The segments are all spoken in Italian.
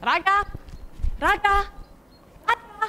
Raga? Raga? Raga?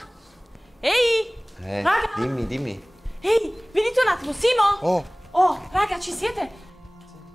Ehi? Eh, Raga? dimmi, dimmi. Ehi, venite un attimo, Simo? Oh. Oh, raga, ci siete?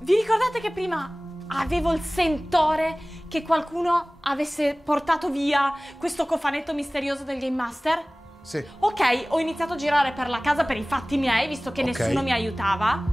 Vi ricordate che prima avevo il sentore che qualcuno avesse portato via questo cofanetto misterioso del Game Master? Sì. Ok, ho iniziato a girare per la casa per i fatti miei, visto che Ok. nessuno mi aiutava.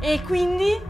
E quindi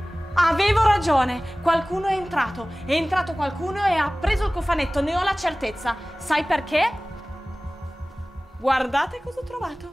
avevo ragione. Qualcuno è entrato. È entrato qualcuno e ha preso il cofanetto, ne ho la certezza. Sai perché? Guardate cosa ho trovato.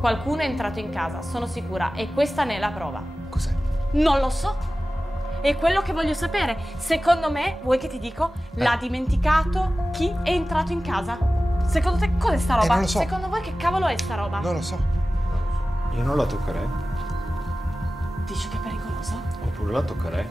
Qualcuno è entrato in casa, sono sicura, e questa ne è la prova. Cos'è? Non lo so. È quello che voglio sapere. Secondo me, vuoi che ti dico, Eh. l'ha dimenticato chi è entrato in casa. Secondo te cos'è sta roba? Eh, non lo so. Secondo voi che cavolo è sta roba? Non lo so. Io non la toccherei. Dici che è pericoloso? Oppure la toccherei.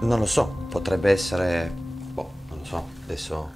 Non lo so, potrebbe essere. Boh, non lo so, adesso.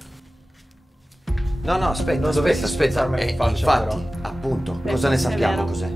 No, no, aspetta, Non aspetta, dovresti aspetta. sputarmela in Eh, faccia, infatti, appunto, Beh, cosa ne sappiamo vero. cos'è?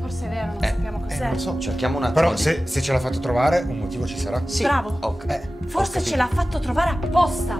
Forse è vero, non Eh, sappiamo Eh, cos'è. non lo so. Cerchiamo un attimo. Però di- se, se ce l'ha fatto trovare, un motivo ci sarà. Sì, Bravo. ok. Eh, Forse ce l'ha fatto trovare apposta.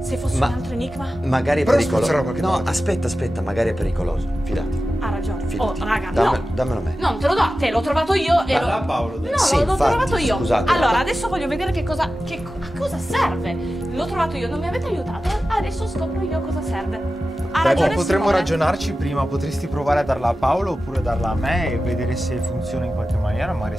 Se fosse Ma- un altro enigma? Magari è Però pericoloso. No, parte. aspetta, aspetta, magari è pericoloso. Fidati. Ha ragione. Fidati. Oh, raga, Damme- no. Dammelo a me. Non te lo do a te, l'ho trovato io e Dalla lo... Paolo, dai. No, Sì, l'ho infatti, trovato io. scusate, allora, vabbè. adesso voglio vedere che cosa. Che, co- a cosa serve. L'ho trovato io, non mi avete aiutato. Adesso scopro io cosa serve. Ha ragione potremmo Simone. ragionarci prima, potresti provare a darla a Paolo oppure darla a me e vedere se funziona in qualche maniera, magari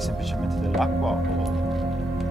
semplicemente dell'acqua o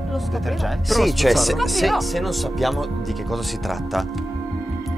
Lo un scoprirò. detergente. Sì, cioè, se, Scoprirò. se- se non sappiamo di che cosa si tratta,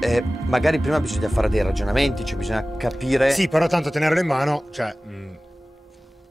eh, magari prima bisogna fare dei ragionamenti, cioè bisogna capire. Sì, però tanto tenerlo in mano, cioè. mm,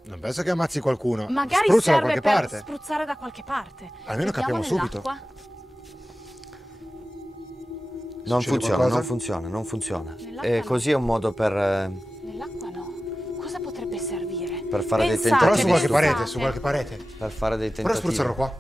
non penso che ammazzi qualcuno. Magari Spruzzalo serve da per qualche parte. spruzzare da qualche parte. Almeno capiamo subito. non Succede funziona, qualcosa? non funziona, non funziona. E no. così è un modo per, eh, Nell'acqua no. Cosa potrebbe servire? Per fare dei Pensate, Però su qualche Pensate. parete, su qualche parete. per fare dei Però tentativi. spruzzarlo qua.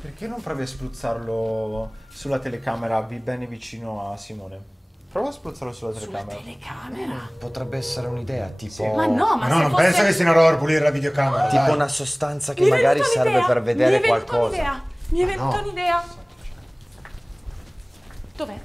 Perché non provi a spruzzarlo sulla telecamera vi- bene vicino a Simone? Prova a spruzzarlo sulla Sulla telecamera. telecamera. Potrebbe essere un'idea, tipo, Sì. Ma no, ma Ma no, se non fosse... penso che sia una roba per pulire la videocamera. tipo dai. una sostanza che Mi magari serve per vedere Mi è venuta qualcosa. un'idea. Mi è venuta no. un'idea. Dov'è?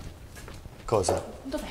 Cosa? Dov'è?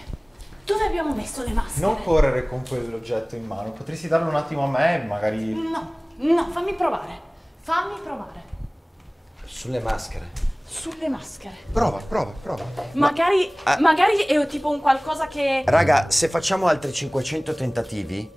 Dove abbiamo messo le maschere? Non correre con quell'oggetto in mano, potresti darlo un attimo a me, magari... No, no, fammi provare. Fammi provare. Sulle maschere. Sulle maschere. Prova, prova, prova. Magari, ah. magari è tipo un qualcosa che... Raga, se facciamo altri 500 tentativi,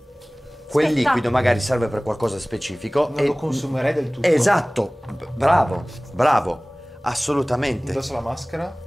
quel Aspetta. liquido magari serve per qualcosa specifico. Non lo consumerei del tutto. Esatto, bravo, bravo, assolutamente. Indossa la maschera.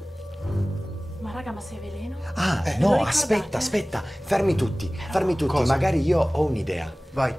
Ma raga, ma sei veleno? Ah, lo no, aspetta, aspetta, fermi tutti, fermi tutti, Cosa? magari io ho un'idea. Vai.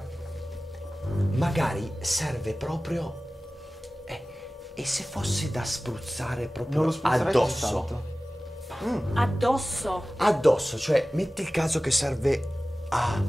Magari serve proprio... E se fosse da spruzzare proprio addosso? tanto. Addosso. Addosso, cioè metti il caso che serve a,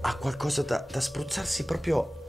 a qualcosa da, da spruzzarsi proprio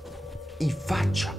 in faccia.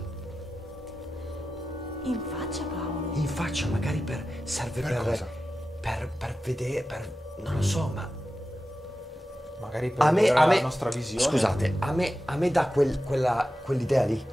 In faccia, Paolo. In faccia, magari per. serve Per per. cosa? Per, per vedere. Per, non lo so, ma. Magari per A me, a me la nostra visione. Scusate, a me, a me dà quel, quella, quell'idea lì.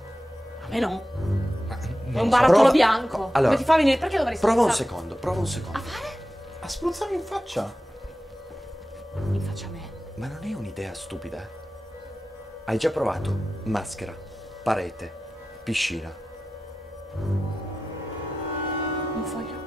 A me no. È un barattolo Prova- bianco. Allora, Come ti fa venire? Perché dovrei Prova un spruzzare? secondo, prova un secondo. A fare? A spruzzarlo in faccia. In faccia a me. Ma non è un'idea stupida. eh? Hai già provato? Maschera, parete, piscina. Un foglio?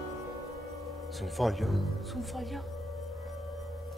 Su un foglio? Su un foglio?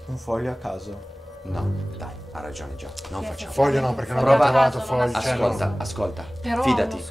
Un foglio a caso. No, dai, ha ragione già. Non Sì, facciamo. Foglio no, perché non abbiamo trovato Caso, non fogli. Cioè, Ascolta, ascolta. Però Fidati.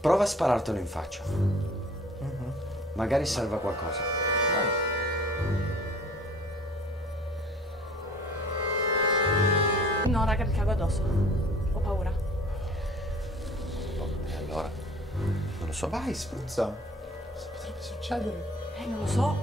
Prova a sparartelo in faccia. Magari serve a qualcosa. No, raga, mi cago addosso. Ho paura. E allora? Non lo so. Vai, spruzza. Cosa potrebbe succedere? Eh, non lo so. Ho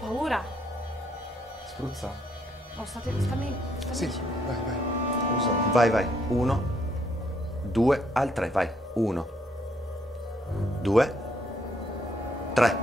paura. Spruzza. Oh, state, stammi, stammi Sì, vai, vai. Usa. Vai, vai. Uno, due, al tre. Vai. Uno, due, tre.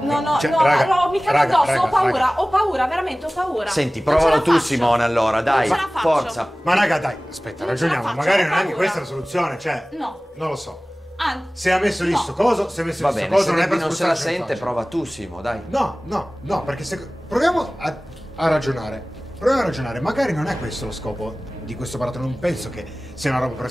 No, no, Cioè, no, raga, no, mi raga, addosso, raga, ho paura, raga. ho paura, veramente ho paura. Senti, provalo tu, faccio. Simone, allora. Dai, forza. Ma raga, dai, aspetta, Non ragioniamo. faccio, Magari non è anche questa la soluzione, cioè. No. Non lo so. Ah, Se ha messo lì No. sto coso, se ha messo Va lì sto bene, coso, se non è per non se la sente, prova tu, Simo, dai. No, no, no, perché se... proviamo a, a ragionare. Proviamo a ragionare. Magari non è questo lo scopo di questo barattolo. Non penso che sia una roba per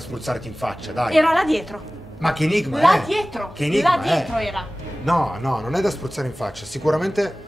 spruzzarti in faccia, dai. era là dietro. Ma che enigma Là è? dietro. Che enigma là è? dietro era. No, no, non è da spruzzare in faccia. Sicuramente...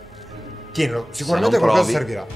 Tienilo, sicuramente Se non qualcosa provi. servirà.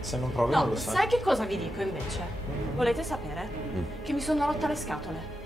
Se non provi non No, lo sai. sai che cosa vi dico invece? Volete sapere? Mm. Che mi sono rotta le scatole.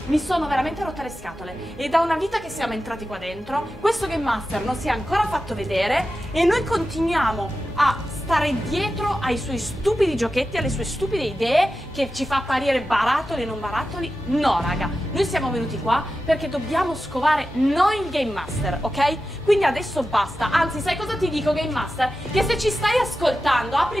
Mi sono veramente rotta le scatole. E da una vita che siamo entrati qua dentro, questo Game Master non si è ancora fatto vedere e noi continuiamo a stare dietro ai suoi stupidi giochetti, alle sue stupide idee che ci fa apparire barattoli e non barattoli. No, raga, noi siamo venuti qua perché dobbiamo scovare noi il Game Master, ok? Quindi adesso basta. Anzi, sai cosa ti dico, Game Master? Che se ci stai ascoltando, apri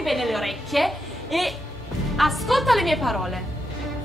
bene le orecchie e ascolta le mie parole.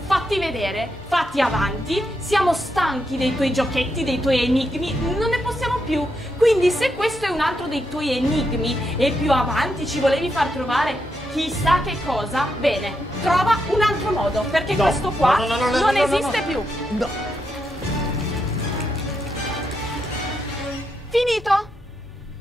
Fatti vedere, fatti avanti, siamo stanchi dei tuoi giochetti, dei tuoi enigmi, non ne possiamo più. Quindi se questo è un altro dei tuoi enigmi e più avanti ci volevi far trovare chissà che cosa, bene, trova un altro modo, perché No, questo qua no, no, no, no, non no, no, esiste più. No. Finito?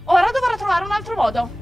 Ora dovrò trovare un altro modo.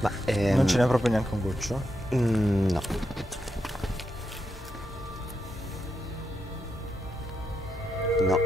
Ma, ehm, Non ce n'è proprio neanche un goccio. mm, no. No.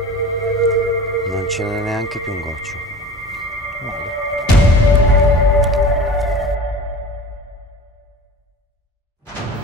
Non ce n'è neanche più un goccio. Male.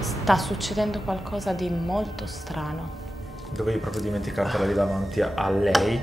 Sta succedendo qualcosa di molto strano. Dovevi proprio dimenticartela lì davanti a a lei.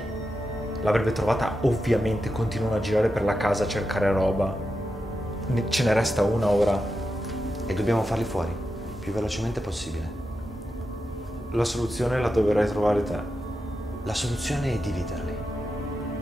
L'avrebbe trovata, ovviamente continuano a girare per la casa a cercare roba. Ce ne resta una ora. E dobbiamo farli fuori. Più velocemente possibile. La soluzione la dovrai trovare te. La soluzione è dividerli.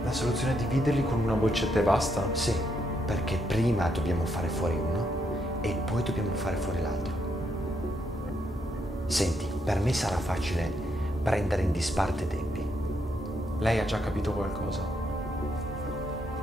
La soluzione è dividerli con una boccetta e basta. Sì, perché prima dobbiamo fare fuori uno e poi dobbiamo fare fuori l'altro. Senti, per me sarà facile prendere in disparte Debbie. Lei ha già capito qualcosa.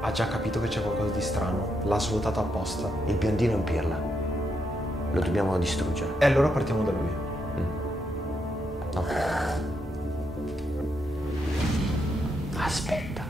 Ha già capito che c'è qualcosa di strano. L'ha svuotata apposta. Il biondino in pirla. Lo dobbiamo distruggere. E allora partiamo da lui. No. Aspetta.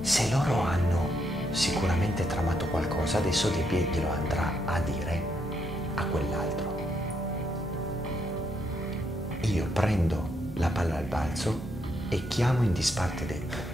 Se loro hanno sicuramente tramato qualcosa, adesso Debbie glielo andrà a dire a quell'altro. Io prendo la palla al balzo e chiamo in disparte Debbie.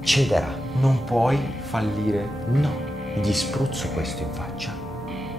Cederà. Non puoi fallire. No, gli spruzzo questo in faccia,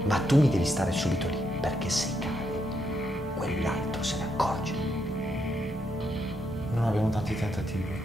ma tu mi devi stare subito lì, perché se cade, quell'altro se ne accorge. Non abbiamo tanti tentativi.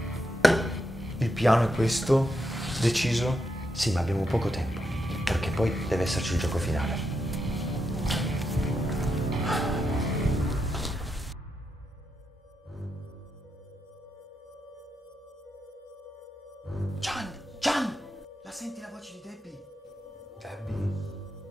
Il piano è questo. Deciso. Sì, ma abbiamo poco tempo, perché poi deve esserci il gioco finale.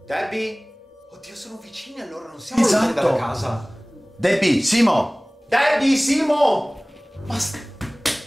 Debbie? Oddio, sono vicini, allora non siamo Esatto. lontani dalla casa. Debbie, Simo! Debbie, Simo! Ma, st-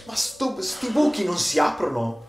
ma sto, sti buchi non si aprono.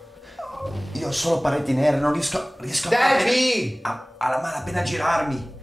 Io ho solo pareti nere, non riesco, riesco a... Debbie! A, alla mano appena girarmi.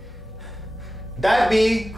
Debbie!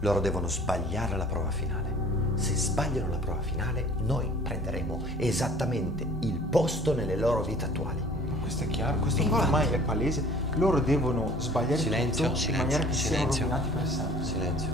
Loro devono sbagliare la prova finale. Se sbagliano la prova finale, noi prenderemo esattamente il posto nelle loro vite attuali. Questo è chiaro, questo qua Infatti. ormai è palese. Loro devono sbagliare Silenzio, tutto in silenzio, maniera che silenzio. siano rovinati per sempre. Silenzio.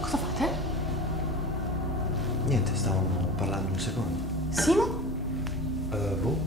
Cosa fate? Niente, stavamo parlando un secondo. Simo? Eh, boh.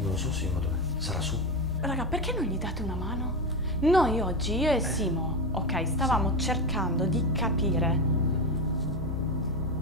Non lo so, Simo, dov'è? Sarà su. Raga, perché non gli date una mano? Noi oggi, io e Simo, ok, stavamo cercando di capire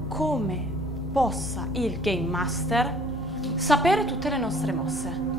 come possa il Game Master sapere tutte le nostre mosse.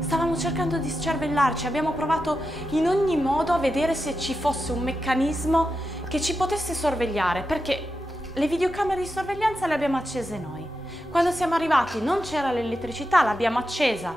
Stavamo cercando di scervellarci, abbiamo provato in ogni modo a vedere se ci fosse un meccanismo che ci potesse sorvegliare, perché le videocamere di sorveglianza le abbiamo accese noi. Quando siamo arrivati non c'era l'elettricità, l'abbiamo accesa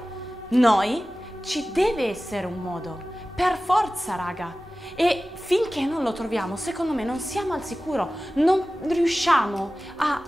noi, ci deve essere un modo. Per forza, raga. E finché non lo troviamo, secondo me non siamo al sicuro, non riusciamo a,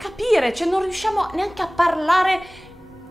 capire, cioè non riusciamo neanche a parlare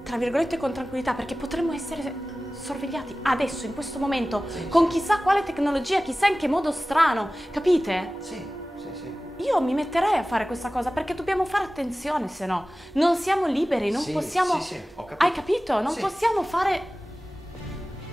tra virgolette, con tranquillità, perché potremmo essere sorvegliati adesso, in questo momento, con chissà quale tecnologia, chissà in che modo strano, capite? Sì, sì, sì. Io mi metterei a fare questa cosa perché dobbiamo fare attenzione, se no non siamo liberi, non Sì, possiamo... sì, sì, ho capito. Hai capito? Non Sì. possiamo fare...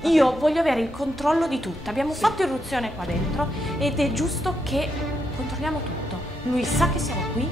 Io voglio avere il controllo di tutto. Abbiamo fatto irruzione qua dentro ed è giusto che controlliamo tutto. Lui sa che siamo qui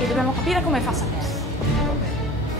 e dobbiamo capire come fa a saperlo.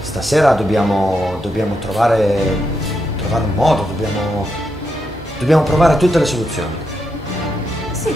Stasera dobbiamo, dobbiamo trovare, trovare un modo, dobbiamo, dobbiamo provare tutte le soluzioni. Sì,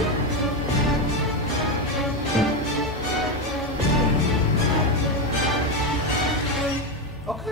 Ok,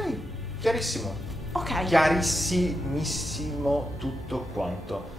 chiarissimo. ok, Chiarissimissimo tutto quanto.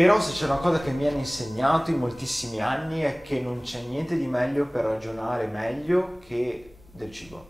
Però se c'è una cosa che mi hanno insegnato in moltissimi anni è che non c'è niente di meglio per ragionare meglio che del cibo.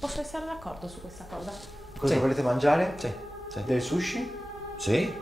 Posso essere d'accordo su questa cosa? Cosa Sì. volete mangiare? Sì, sì. Del sushi? Sì?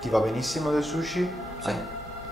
Ti va benissimo del sushi? Sì.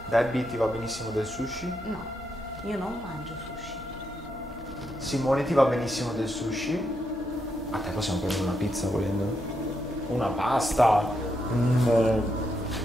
Debbie ti va benissimo del sushi? No, io non mangio sushi. Simone ti va benissimo del sushi? A te possiamo prendere una pizza volendo? Una pasta? Un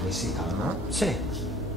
messicana? Sì.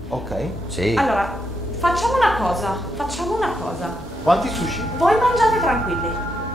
Ok. Sì. Allora, facciamo una cosa, facciamo una cosa. Quanti sushi? Voi mangiate tranquilli,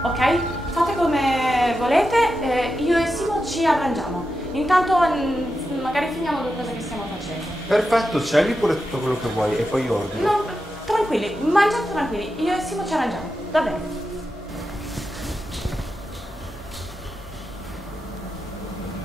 ok? Fate come volete, eh, io e Simo ci arrangiamo. Intanto mm, magari finiamo due cose che stiamo facendo. Perfetto, scegli pure tutto quello che vuoi e poi ordini. No, tranquilli, mangiate tranquilli, io e Simo ci arrangiamo. Va bene.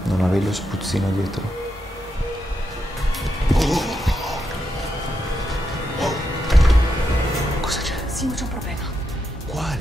Non avevi lo spuzzino dietro.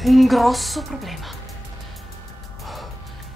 Un grosso problema.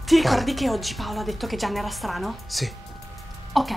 Ti ricordi che oggi Paolo ha detto che Gianni era strano? Sì. Ok,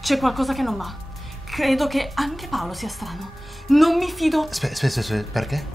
c'è qualcosa che non va. Credo che anche Paolo sia strano. Non mi fido. Aspetta, aspetta, aspetta, perché?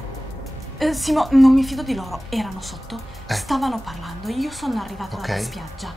Eh, Simo, non mi fido di loro. Erano sotto, Eh. stavano parlando. Io sono arrivata Ok. dalla spiaggia.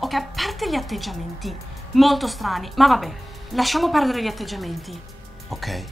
Ok, a parte gli atteggiamenti, molto strani. Ma vabbè, lasciamo perdere gli atteggiamenti. Ok.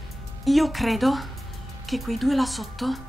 Io credo che quei due là sotto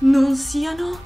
non siano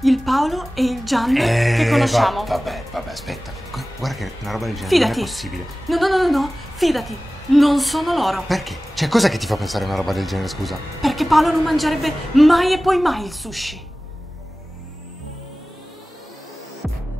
il Paolo e il Gianni che conosciamo. Eh, vabbè, vabbè, aspetta. Gu- Guarda che una roba del genere Fidati. non è possibile. No, no, no, no, no, fidati. Non sono loro. Perché? Cioè, cosa che ti fa pensare a una roba del genere, scusa? Perché Paolo non mangerebbe mai e poi mai il sushi.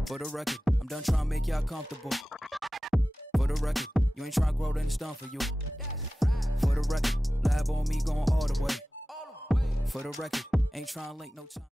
For the record, I'm done trying to make y'all comfortable. For the record, you ain't trying to grow, then it's done for you. For the record, lab on me going all the way. For the record, ain't trying to link no time.